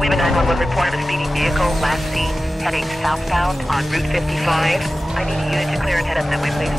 of a speeding vehicle, last seen heading southbound on Route 55. I need a unit to clear and head up that way, please.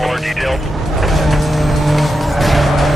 More details.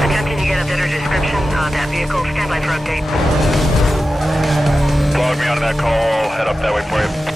Attempting to get a better description on that vehicle. Stand by for update. Log me onto that call. Head up that way for you.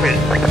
10-4,